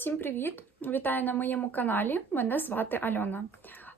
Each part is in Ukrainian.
Всім привіт! Вітаю на моєму каналі. Мене звати Альона.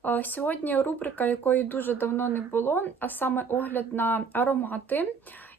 Е, Сьогодні рубрика, якої дуже давно не було, а саме огляд на аромати.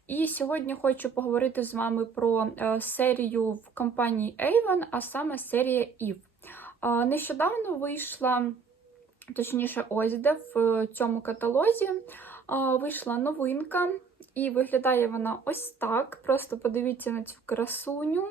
І сьогодні хочу поговорити з вами про е, серію в компанії Avon, а саме серія Eve. Е, Нещодавно вийшла, точніше, ось де в цьому каталозі вийшла новинка, і виглядає вона ось так. Просто подивіться на цю красуню.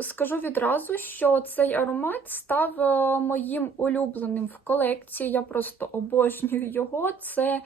Скажу відразу, що цей аромат став е, моїм улюбленим в колекції. Я просто обожнюю його. Це,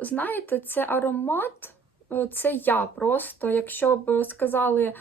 знаєте, це аромат, е, це я просто. Якщо б сказали, е,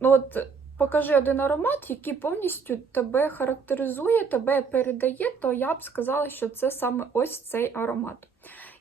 ну от покажи один аромат, який повністю тебе характеризує, тебе передає, то я б сказала, що це саме ось цей аромат.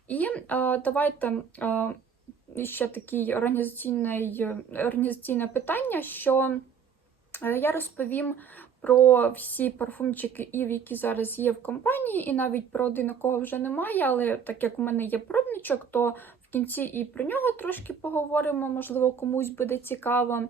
І давайте. Ще таке організаційне питання, що е, я розповім про всі парфумчики Ів, які зараз є в компанії, і навіть про один, кого вже немає, але так як у мене є пробничок, то в кінці і про нього трошки поговоримо, можливо, комусь буде цікаво.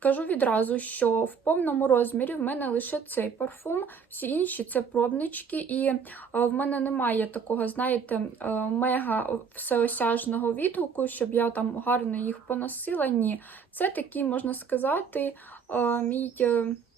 Кажу відразу, що в повному розмірі в мене лише цей парфум, всі інші це пробнички, і е, в мене немає такого, знаєте, е, мега всеосяжного відгуку, щоб я там гарно їх поносила. Ні. Це такий, можна сказати, е, мій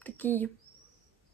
такий,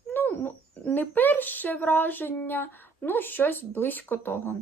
ну, не перше враження. Ну, щось близько того.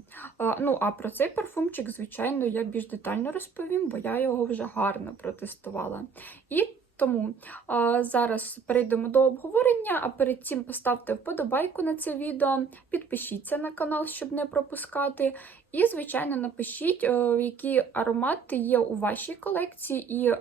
Ну, а про цей парфумчик, звичайно, я більш детально розповім, бо я його вже гарно протестувала. І тому а, зараз перейдемо до обговорення, а перед цим поставте вподобайку на це відео, підпишіться на канал, щоб не пропускати. І, звичайно, напишіть, е, які аромати є у вашій колекції, і е,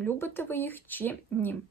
любите ви їх чи ні.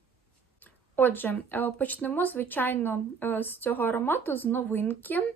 Отже, е, почнемо, звичайно, з цього аромату, з новинки.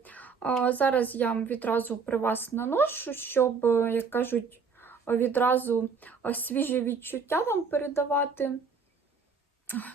Зараз я відразу при вас наношу, щоб, як кажуть, відразу свіжі відчуття вам передавати.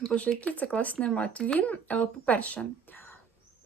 Боже, який це класний аромат. Він, е, по-перше,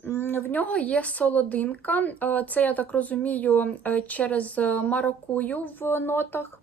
в нього є солодинка. Е, це, я так розумію, е, через маракую в нотах.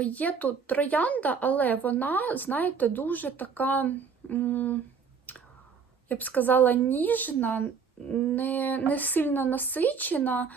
Є тут троянда, але вона, знаєте, дуже така, я б сказала, ніжна, не не сильно насичена.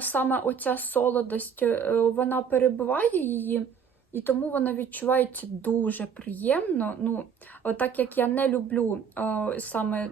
Саме оця солодость, вона перебиває її. І тому вона відчувається дуже приємно. Ну, Так як я не люблю е, саме е,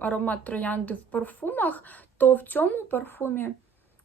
аромат троянди в парфумах, то в цьому парфумі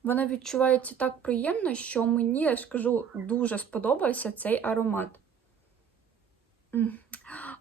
вона відчувається так приємно, що мені, я ж дуже сподобався цей аромат.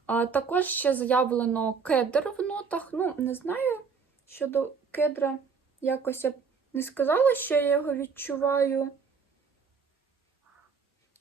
А, Також ще заявлено кедр в нотах. Ну, не знаю, щодо кедра якось я не сказала, що я його відчуваю.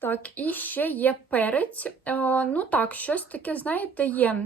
Так, і ще є перець. Е, ну так, щось таке, знаєте, є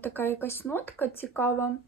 така якась нотка цікава.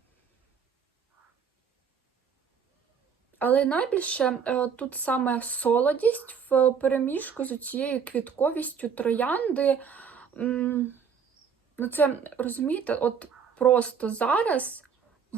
Але найбільше е, тут саме солодість в переміжку з цією квітковістю троянди. Ну, це, розумієте, от просто зараз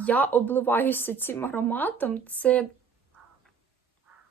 я обливаюся цим ароматом. Це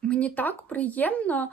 мені так приємно.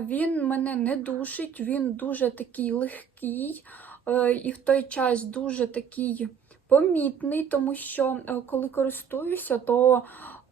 Він мене не душить, він дуже такий легкий е, і в той час дуже такий помітний, тому що е, коли користуюся, то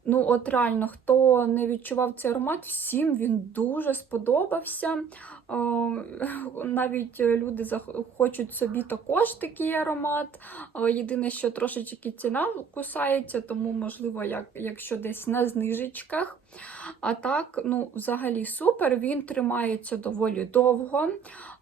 ну от реально, хто не відчував цей аромат, всім він дуже сподобався. Е, навіть люди хочуть собі також такий аромат. Єдине, що трошечки ціна кусається, тому, можливо, як, якщо десь на знижечках. А так, ну, взагалі супер, він тримається доволі довго.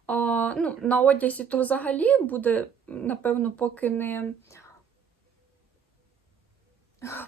А, ну, На одязі то взагалі буде, напевно, поки не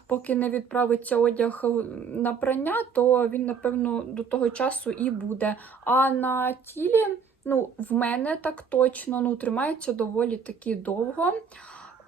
поки не відправиться одяг на прання, то він, напевно, до того часу і буде. А на тілі, ну, в мене так точно ну, тримається доволі таки довго.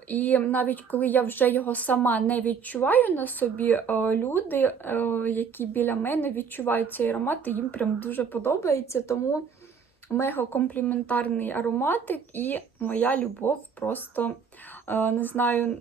І навіть коли я вже його сама не відчуваю на собі, е, люди, е, які біля мене відчувають цей аромат, і їм прям дуже подобається. Тому мега компліментарний ароматик, і моя любов просто е, не знаю,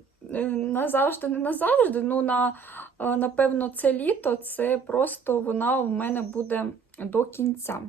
назавжди, не назавжди. Ну, на, напевно, це літо це просто вона в мене буде до кінця.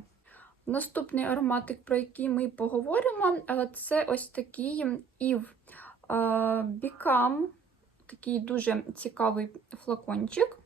Наступний ароматик, про який ми поговоримо, е, це ось такий е, Become, такий дуже цікавий флакончик.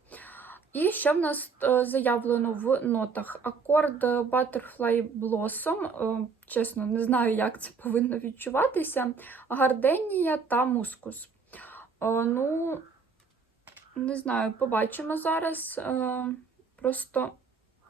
І ще в нас е, заявлено в нотах акорд Butterfly Blossom. Е, Чесно, не знаю, як це повинно відчуватися. Гарденія та мускус. Е, Ну, не знаю, побачимо зараз. Е, Просто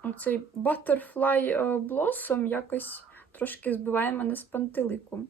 оцей Butterfly Blossom якось трошки збиває мене з пантелику.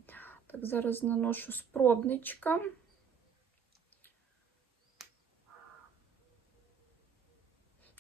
Так, зараз наношу спробничка.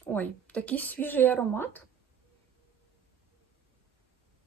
Ой, такий свіжий аромат.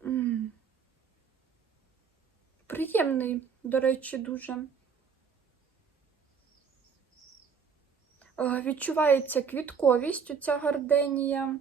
М. Приємний, до речі, дуже. Відчувається квітковість у ця гарденія.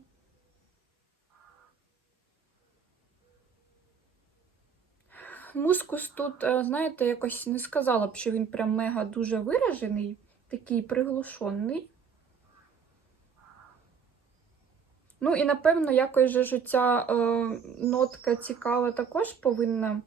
Мускус тут, е, знаєте, якось не сказала б, що він прям мега дуже виражений, такий приглушений. Ну, і, напевно, якось же ж ця е, нотка цікава також повинна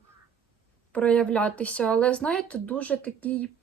проявлятися, але, знаєте, дуже такий,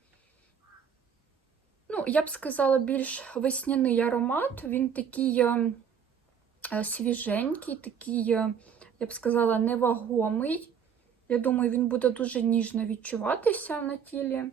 ну, я б сказала, більш весняний аромат. Він такий е, е, свіженький, такий, е, я б сказала, невагомий. Я думаю, він буде дуже ніжно відчуватися на тілі.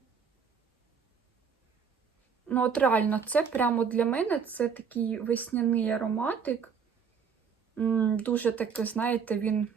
Ну, от реально, це прямо для мене це такий весняний ароматик. Дуже таке, знаєте, він,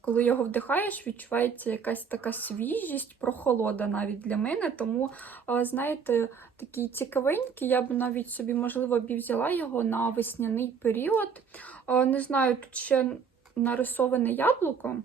коли його вдихаєш, відчувається якась така свіжість, прохолода навіть для мене. Тому, е, знаєте, такий цікавенький, я б навіть собі, можливо, б взяла його на весняний період. Е, Не знаю, тут ще нарисоване яблуко.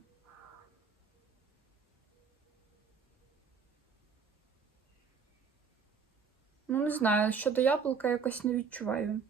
Ну, не знаю, щодо яблука якось не відчуваю.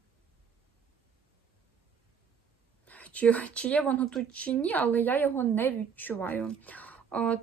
Чи, чи є воно тут, чи ні, але я його не відчуваю.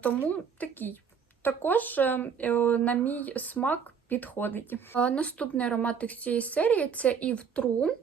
Тому такий. Також, е, е, на мій смак, підходить. Наступний ароматик цієї серії це Eve True.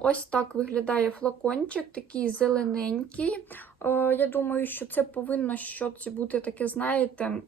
Ось так виглядає флакончик, такий зелененький. Я думаю, що це повинно щось бути таке, знаєте,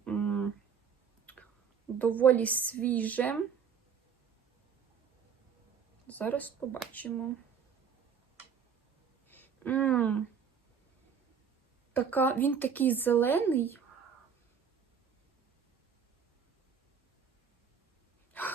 доволі свіже. Зараз побачимо. М, Така, він такий зелений.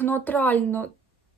Ну,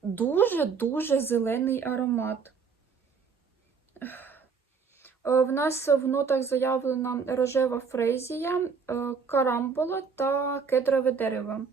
дуже-дуже зелений аромат. Е, В нас в нотах заявлена рожева фрезія, е, карамбола та кедрове дерево.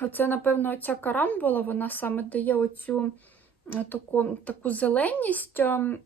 Оце, напевно, ця карамбола, вона саме дає оцю таку, таку зеленість. Ем,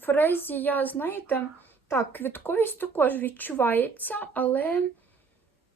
Фрезія, знаєте, так, квітковість також відчувається, але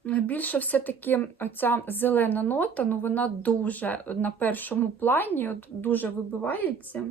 більше все-таки ця зелена нота, ну вона дуже на першому плані, от, дуже вибивається.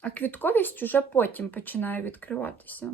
А квітковість уже потім починає відкриватися.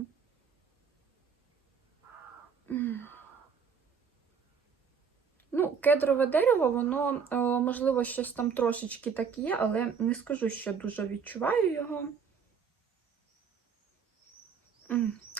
Ну, кедрове дерево, воно, е, можливо, щось там трошечки так є, але не скажу, що дуже відчуваю його.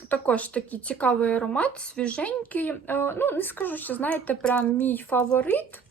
Також такий цікавий аромат, свіженький. Е, Ну, не скажу, що, знаєте, прям мій фаворит.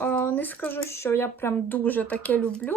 Е, Не скажу, що я прям дуже таке люблю.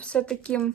Все-таки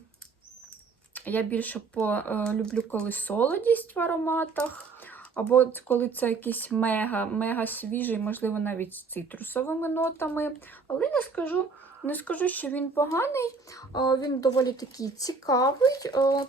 я більше по, люблю, коли солодість в ароматах. Або коли це якийсь мега, мега свіжий, можливо, навіть з цитрусовими нотами. Але не скажу, не скажу, що він поганий. Він доволі такий цікавий,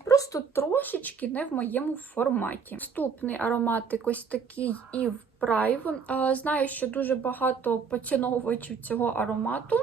просто трошечки не в моєму форматі. Наступний ароматик ось такий Eve Prime. Е, Знаю, що дуже багато поціновувачів цього аромату,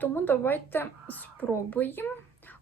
тому давайте спробуємо.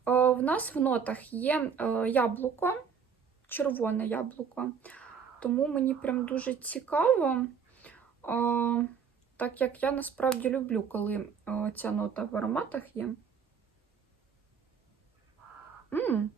В нас в нотах є яблуко, червоне яблуко. Тому мені прям дуже цікаво, так як я насправді люблю, коли ця нота в ароматах є. М,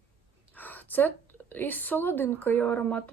Це із солодинкою аромат.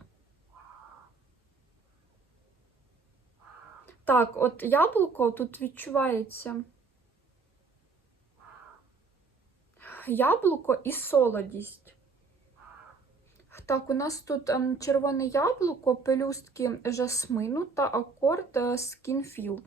Так, от яблуко тут відчувається. яблуко і солодість. Так, у нас тут ем, червоне яблуко, пелюстки жасмину та акорд е, Feel.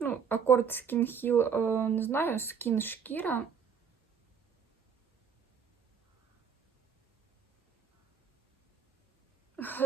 Ну, акорд Skin Hill, е, не знаю, Skin шкіра.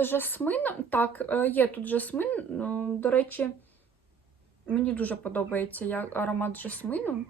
Жасмин, так, е, є тут жасмин. До речі, мені дуже подобається аромат жасмину.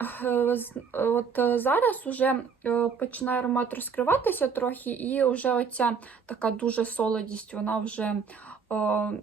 Е, От е, зараз вже е, починає аромат розкриватися трохи, і вже оця така дуже солодість, вона вже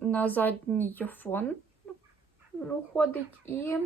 на задній фон уходить. І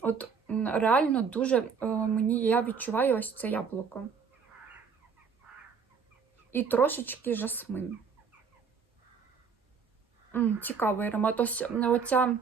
от реально дуже мені я відчуваю ось це яблуко. І трошечки жасмин. М, Цікавий аромат. Ось оця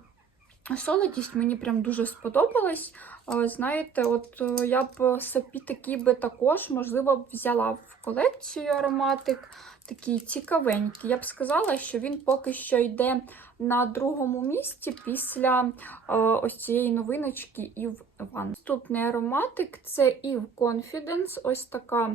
солодість мені прям дуже сподобалась. Знаєте, от е, я б собі такий би також, можливо, взяла в колекцію ароматик. Такий цікавенький. Я б сказала, що він поки що йде на другому місці після е, ось цієї новиночки Eve One. Наступний ароматик це Eve Confidence. Ось така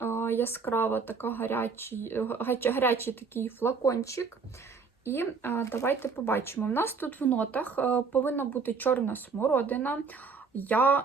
е, яскрава, така гарячий, гарячий такий флакончик. І е, давайте побачимо. У нас тут в нотах е, повинна бути чорна смородина. Я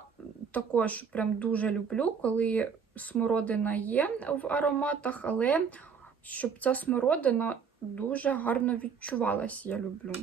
також прям дуже люблю, коли смородина є в ароматах, але щоб ця смородина дуже гарно відчувалась, я люблю.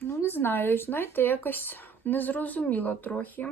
Ну, не знаю, знаєте, якось незрозуміло трохи.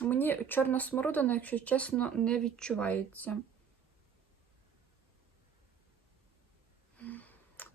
Мені чорна смородина, якщо чесно, не відчувається.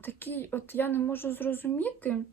Такий, от я не можу зрозуміти.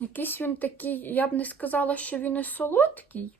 Якийсь він такий, я б не сказала, що він і солодкий.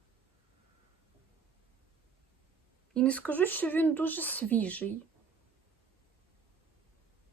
І не скажу, що він дуже свіжий.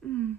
М.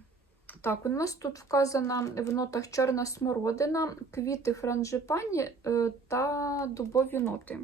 Так, у нас тут вказана в нотах чорна смородина, квіти франжипані е, та дубові ноти.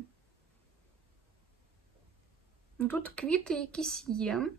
Ну, Тут квіти якісь є.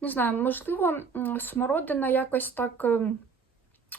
Не знаю, можливо, смородина якось так ем,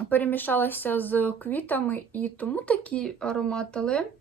перемішалася з квітами і тому такий аромат, але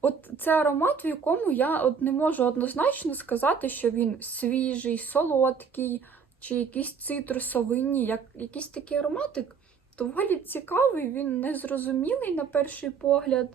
от це аромат, в якому я от не можу однозначно сказати, що він свіжий, солодкий чи якийсь цитрусовий. Як якийсь такий ароматик доволі цікавий, він незрозумілий на перший погляд.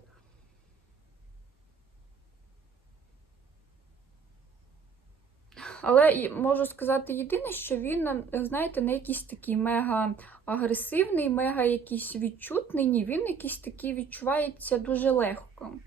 Але можу сказати єдине, що він, знаєте, не якийсь такий мега агресивний, мега якийсь відчутний. Ні, він якийсь такий відчувається дуже легко. М.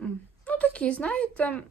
Ну, такий, знаєте,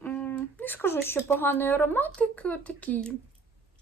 не скажу, що поганий ароматик, е, такий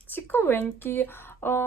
цікавенький. Е,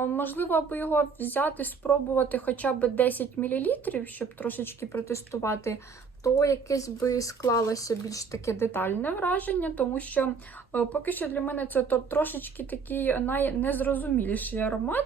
Можливо, аби його взяти, спробувати хоча б 10 мл, щоб трошечки протестувати, то якесь би склалося більш таке детальне враження, тому що е, поки що для мене це трошечки такий найнезрозуміліший аромат.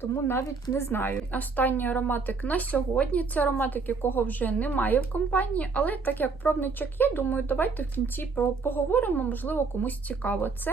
Тому навіть не знаю. Останній ароматик на сьогодні це ароматик, якого вже немає в компанії, але так як пробничок є, думаю, давайте в кінці поговоримо, можливо, комусь цікаво. Це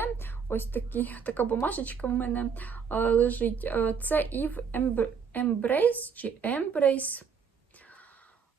ось такі, така бумажечка в мене е, лежить. Е, це Eve Embrace чи Embrace.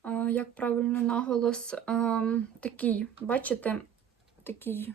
Е, як правильно наголос, Е, такий, бачите, такий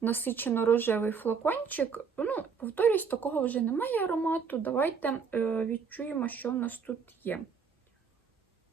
насичено-рожевий флакончик. Ну, повторюсь, такого вже немає аромату. Давайте е, відчуємо, що в нас тут є.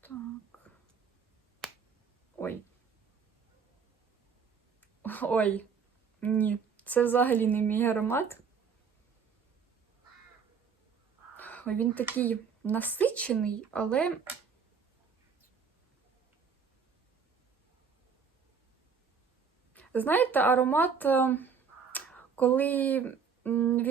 Так. Ой. Ой, ні, це взагалі не мій аромат. Він такий насичений, але. Знаєте, аромат, е, коли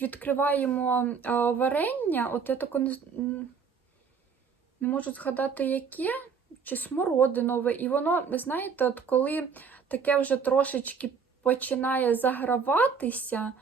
відкриваємо е, варення, от я тако не, не можу згадати, яке, чи смородинове, і воно, знаєте, от коли таке вже трошечки починає заграватися,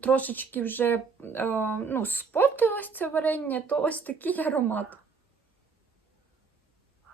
трошечки вже е, ну, спортилось це варення, то ось такий аромат.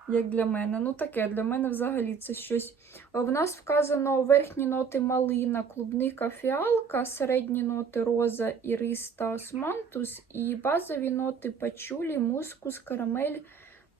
Як для мене. Ну, таке, для мене взагалі це щось. В нас вказано верхні ноти малина, клубника, фіалка, середні ноти роза, ірис та османтус, і базові ноти пачулі, мускус, карамель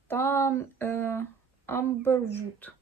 та е, амбервуд.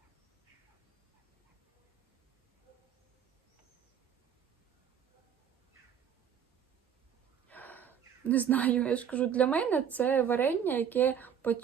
Не знаю, я ж кажу, для мене це варення, яке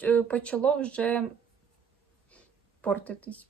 е, почало вже портитись.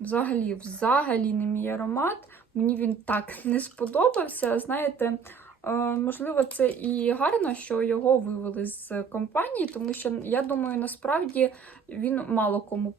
Взагалі, взагалі не мій аромат. Мені він так не сподобався. Знаєте, е, можливо, це і гарно, що його вивели з компанії, тому що я думаю, насправді він мало кому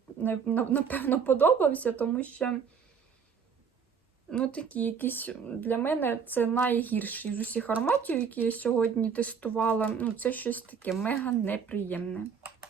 напевно подобався, тому що. Ну, такі якісь для мене це найгірший з усіх ароматів, які я сьогодні тестувала. Ну, це щось таке мега неприємне.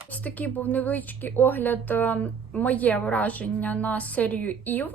Ось такий був невеличкий огляд, е, моє враження на серію Ів.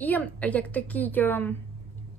І як такий, е,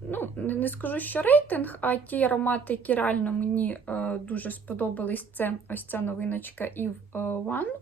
ну, не скажу, що рейтинг, а ті аромати, які реально мені е, дуже сподобались, це ось ця новиночка Eve One.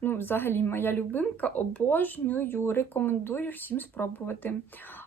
Ну, взагалі, моя любимка, обожнюю, рекомендую всім спробувати.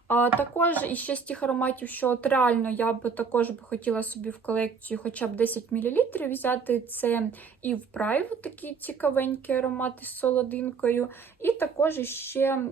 А також іще з тих ароматів, що от реально я б також би хотіла собі в колекцію хоча б 10 мл взяти. Це Eve Prime, такий цікавенький аромат із солодинкою. І також іще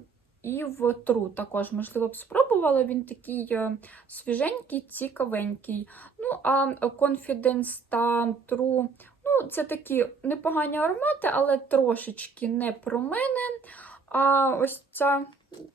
Eve True. Також, можливо, б спробувала. Він такий е, свіженький, цікавенький. Ну, а Confidence та True. Ну, це такі непогані аромати, але трошечки не про мене. А ось ця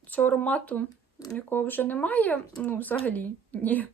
цього аромату якого вже немає, ну, взагалі, ні.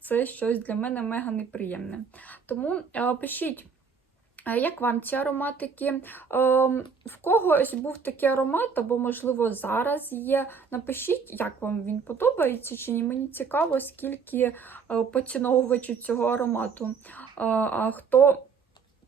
Це щось для мене мега неприємне. Тому е, пишіть, е, як вам ці ароматики? Е, в кого ось був такий аромат, або, можливо, зараз є. Напишіть, як вам він подобається чи ні. Мені цікаво, скільки е, поціновувачів цього аромату. А хто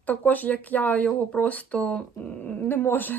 також, як я, його просто не може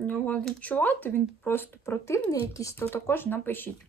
його відчувати, він просто противний якийсь, то також напишіть.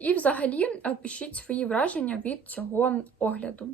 І взагалі е, пишіть свої враження від цього огляду.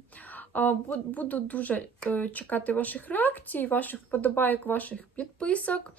Буду дуже е, чекати ваших реакцій, ваших вподобайок, ваших підписок.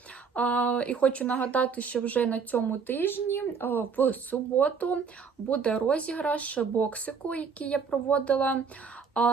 І хочу нагадати, що вже на цьому тижні, е, в суботу, буде розіграш боксику, який я проводила.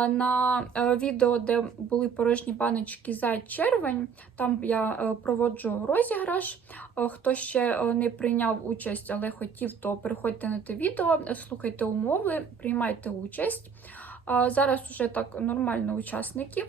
На е, відео, де були порожні баночки за червень, там я е, проводжу розіграш. Е, Хто ще не прийняв участь, але хотів, то переходьте на те відео, слухайте умови, приймайте участь. Зараз вже так нормально учасників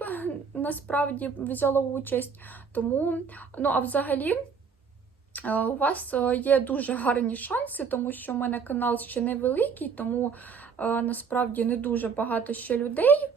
насправді взяло участь. Тому, ну а взагалі. Е, У вас е, є дуже гарні шанси, тому що в мене канал ще невеликий, тому е, насправді не дуже багато ще людей.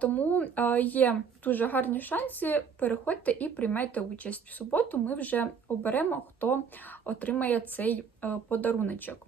Тому є дуже гарні шанси. Переходьте і приймайте участь. В суботу ми вже оберемо, хто отримає цей подаруночок.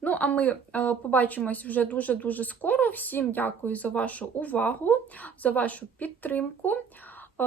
Ну, а ми побачимось вже дуже-дуже скоро. Всім дякую за вашу увагу, за вашу підтримку.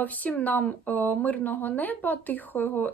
Всім нам мирного неба, тихого,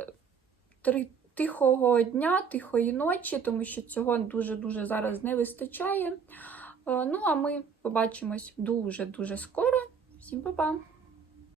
тихого дня, тихої ночі, тому що цього дуже-дуже зараз не вистачає. Е, Ну, а ми побачимось дуже-дуже скоро. Всім па-па!